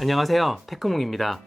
안녕하세요. 테크몽입니다.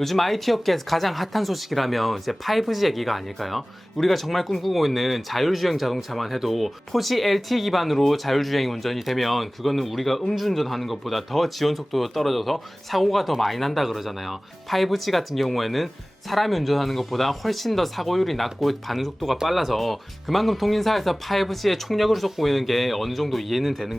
요즘 IT 업계에서 가장 핫한 소식이라면 이제 5G 얘기가 아닐까요? 우리가 정말 꿈꾸고 있는 자율주행 자동차만 해도 4G LTE 기반으로 자율주행 운전이 되면 그거는 우리가 음주운전하는 것보다 더 지원 속도가 떨어져서 사고가 더 많이 난다 그러잖아요. 5G 같은 경우에는 사람이 운전하는 것보다 훨씬 더 사고율이 낮고 반응 속도가 빨라서 그만큼 통신사에서 5G에 총력을 쏟고 있는 게 어느 정도 이해는 되는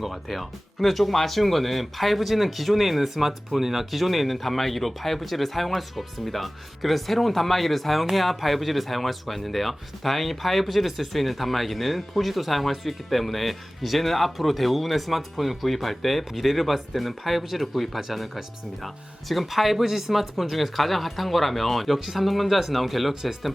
것 같아요. 근데 조금 아쉬운 거는 5G는 기존에 있는 스마트폰이나 기존에 있는 단말기로 5G를 사용할 수가 없습니다. 그래서 새로운 단말기를 사용해야 5G를 사용할 수가 있는데요. 다행히 5G를 쓸 수 있는 단말기는 4G도 사용할 수 있기 때문에 이제는 앞으로 대부분의 스마트폰을 구입할 때 미래를 봤을 때는 5G를 구입하지 않을까 싶습니다. 지금 5G 스마트폰 중에서 가장 핫한 거라면 역시 삼성전자에서 나온 갤럭시 S10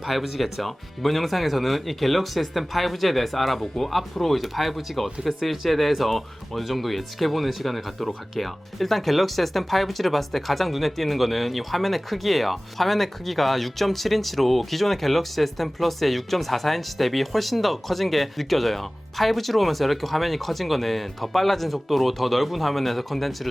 5G겠죠. 이번 영상에서는 이 갤럭시 S10 5G에 대해서 알아보고 앞으로 이제 5G가 어떻게 쓰일지에 대해서 어느 정도 예측해보는 시간을 갖도록 할게요. 일단 갤럭시 S10 5G를 봤을 때 가장 눈에 띄는 거는 이 화면의 크기 예요. 화면의 크기가 6.7인치로 기존의 갤럭시 S10 플러스의 6.44인치 대비 훨씬 더 커진 게 느껴져요. 5G로 오면서 이렇게 화면이 커진 거는 더 빨라진 속도로 더 넓은 화면에서 컨텐츠를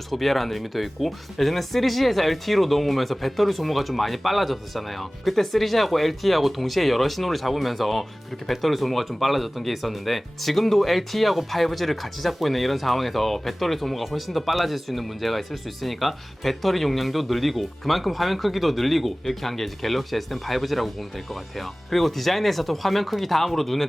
소비하라는 의미도 있고 예전에 3G에서 LTE로 넘어오면서 배터리 소모가 좀 많이 빨라졌었잖아요. 그때 3G하고 LTE하고 동시에 여러 신호를 잡으면서 그렇게 배터리 소모가 좀 빨라졌던 게 있었는데 지금도 LTE하고 5G를 같이 잡고 있는 이런 상황에서 배터리 소모가 훨씬 더 빨라질 수 있는 문제가 있을 수 있으니까 배터리 용량도 늘리고 그만큼 화면 크기도 늘리고 이렇게 한 게 이제 갤럭시 S10 5G라고 보면 될 것 같아요. 그리고 디자인에서도 화면 크기 다음으로 눈에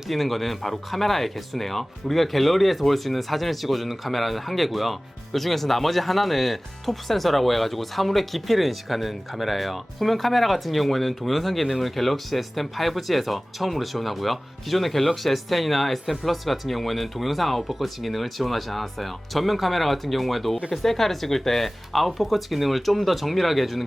띄는 거는 바로 카메라의 개수네요 우리가 갤러리에서 볼 수 있는 사진을 찍어주는 카메라는 한 개고요. 이 중에서 나머지 하나는 토프 센서라고 해가지고 사물의 깊이를 인식하는 카메라예요. 후면 카메라 같은 경우에는 동영상 기능을 갤럭시 S10 5G에서 처음으로 지원하고요. 기존의 갤럭시 S10이나 S10 플러스 같은 경우에는 동영상 아웃포커스 기능을 지원하지 않았어요. 전면 카메라 같은 경우에도 이렇게 셀카를 찍을 때 아웃포커스 기능을 좀 더 정밀하게 해주는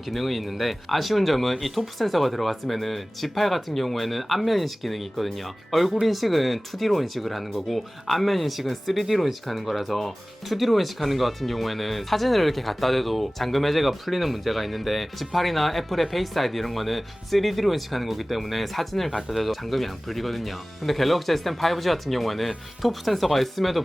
기능은 있는데 아쉬운 점은 이 토프 센서가 들어갔으면은 G8 같은 경우에는 안면 인식 기능이 있거든요. 얼굴 인식은 2D로 인식을 하는 거고 안면 인식은 3D로 인식하는 거라서 2D로 인식하는 것 같은 경우에는 사진을 이렇게 갖다 대도 잠금 해제가 풀리는 문제가 있는데 G8이나 애플의 페이스 아이디 이런 거는 3D로 인식하는 거기 때문에 사진을 갖다 대도 잠금이 안 풀리거든요. 근데 갤럭시 S10 5G 같은 경우에는 토프 센서가 있음에도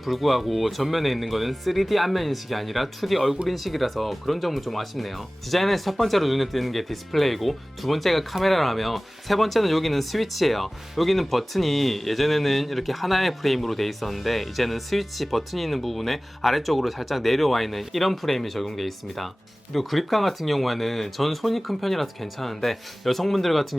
불구하고 전면에 있는 거는 3D 안면 인식이 아니라 2D 얼굴 인식이라서 그런 점은 좀 아쉽네요. 디자인에서 첫 번째로 눈에 띄는 게 디스플레이고 두 번째가 카메라라며 세 번째는 여기는 스위치예요. 여기는 버튼이 예전에는 이렇게 하나의 프레임 으로 돼 있었는데 이제는 스위치 버튼이 있는 부분에 아래쪽으로 살짝 내려와 있는 이런 프레임이 적용되어 있습니다. 그리고 그립감 같은 경우에는 전 손이 큰 편이라서 괜찮은데 여성분들 같은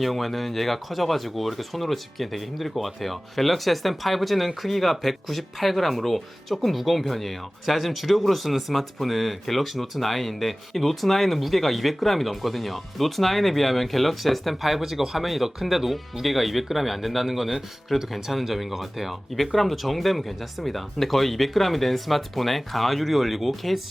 경우에는 얘가 커져가지고 이렇게 손으로 집기엔 되게 힘들 것 같아요. 갤럭시 S10 5G는 크기가 198g으로 조금 무거운 편이에요. 제가 지금 주력으로 쓰는 스마트폰은 갤럭시 노트 9인데 이 노트 9은 무게가 200g이 넘거든요. 노트 9에 비하면 갤럭시 S10 5G가 화면이 더 큰데도 무게가 200g이 안 된다는 거는 그래도 괜찮은 점인 것 같아요. 200g도 적응되면 괜찮습니다. 근데 거의 200g이 된 스마트폰에 강화 유리 올리고 케이스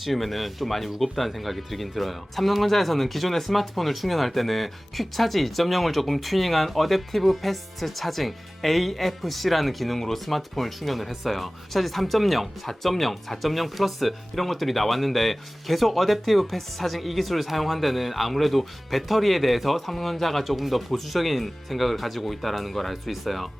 씌우면은 좀 많이 무겁다는 생각이 들긴 들어요. 삼성전자에서는 기존의 스마트폰을 충전할 때는 퀵차지 2.0을 조금 튜닝한 어댑티브 패스트 차징 AFC라는 기능으로 스마트폰을 충전을 했어요. 퀵차지 3.0, 4.0, 4.0 플러스 이런 것들이 나왔는데 계속 어댑티브 패스트 차징 이 기술을 사용한 데는 아무래도 배터리에 대해서 삼성전자가 조금 더 보수적인 생각을 가지고 있다는 걸 알 수 있어요.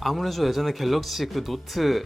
아무래도 예전에 갤럭시 그 노트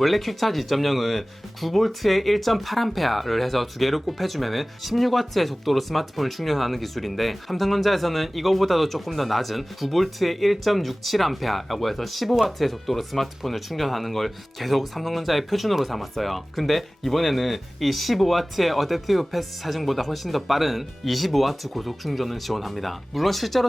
원래 퀵차지 2.0은 9V에 1.8A를 해서 두 개를 곱해주면 16W의 속도로 스마트폰을 충전하는 기술인데 삼성전자에서는 이거보다도 조금 더 낮은 9V에 1.67A라고 해서 15W의 속도로 스마트폰을 충전하는 걸 계속 삼성전자의 표준으로 삼았어요. 근데 이번에는 이 15W의 어댑티브 패스 차징보다 훨씬 더 빠른 25W 고속 충전을 지원합니다. 물론 실제로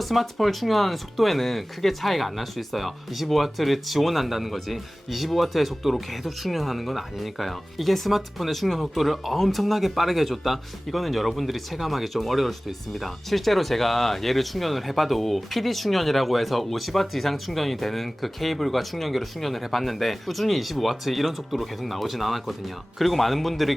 스마트폰을 충전하는 속도에는 크게 차이가 안 날 수 있어요. 25W를 지원한다는 거지 25W의 속도로 계속 충전하는 건 아니니까요. 이게 스마트폰의 충전 속도를 엄청나게 빠르게 해줬다? 이거는 여러분들이 체감하기 좀 어려울 수도 있습니다. 실제로 제가 얘를 충전을 해봐도 PD 충전이라고 해서 50W 이상 충전이 되는 그 케이블과 충전기로 충전을 해봤는데 꾸준히 25W 이런 속도로 계속 나오진 않았거든요. 그리고 많은 분들이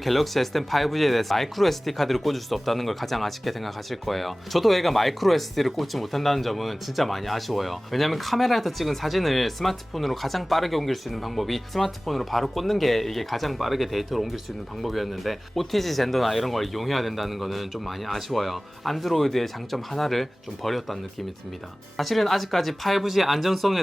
갤럭시 S10 5G에 대해서 마이크로 SD 카드를 꽂을 수 없다는 걸 가장 아쉽게 생각하실 거예요. 저도 얘가 마이크로 SD를 꽂지 못한다는 점은 진짜 많이 아쉬워요. 왜냐면 카메라에서 찍은 사진을 스마트폰으로 가장 빠르게 옮길 수 있는 방법이 스마트폰으로 바로 꽂는 게 이게 가장 빠르게 데이터를 옮길 수 있는 방법이었는데 OTG 젠더나 이런 걸 이용해야 된다는 거는 좀 많이 아쉬워요. 안드로이드의 장점 하나를 좀 버렸다는 느낌이 듭니다. 사실은 아직까지 5G의 안전성에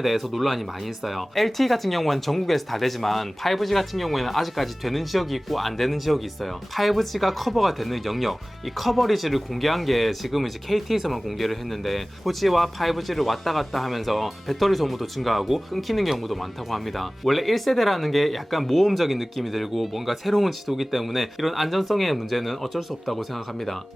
대해서 논란이 많이 있어요. LTE 같은 경우는 전국에서 다 되지만 5G 같은 경우에는 아직까지 되는 지역이 있고 안 되는 지역이 있어요. 5G가 커버가 되는 영역, 이 커버리지를 공개한 게 지금은 이제 KT에서만 공개를 했는데 4G와 5G를 왔다 갔다 하면서 배터리 소모도 증가하고 끊기는 경우도 많다고 합니다. 원래 1세대라는 게 약간 모험적인 느낌이 들고 뭔가 새로운 지도기 때문에 이런 안전성의 문제는 어쩔 수 없다고 생각합니다.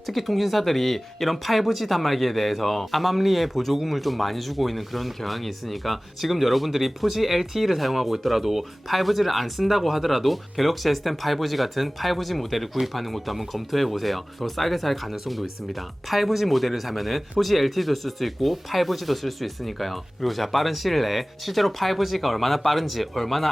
특히 통신사들이 이런 5G 단말기에 대해서 암암리에 보조금을 좀 많이 주고 있는 그런 경향이 있으니까 지금 여러분들이 4G LTE를 사용하고 있더라도 5G를 안 쓴다고 하더라도 갤럭시 S10 5G 같은 5G 모델을 구입하는 것도 한번 검토해 보세요. 더 싸게 살 가능성도 있습니다. 5G 모델을 사면은 4G LTE도 쓸 수 있고 5G도 쓸 수 있으니까요. 그리고 제가 빠른 시일 내에 실제로 5G가 얼마나 빠른지, 얼마나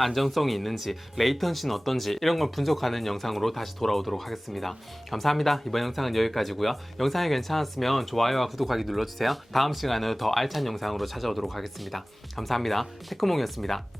안정성이 있는 지, 레이턴시는 어떤지 이런 걸 분석하는 영상으로 다시 돌아오도록 하겠습니다. 감사합니다. 이번 영상은 여기까지고요. 영상이 괜찮았으면 좋아요와 구독하기 눌러주세요. 다음 시간에 더 알찬 영상으로 찾아오도록 하겠습니다. 감사합니다. 테크몽이었습니다.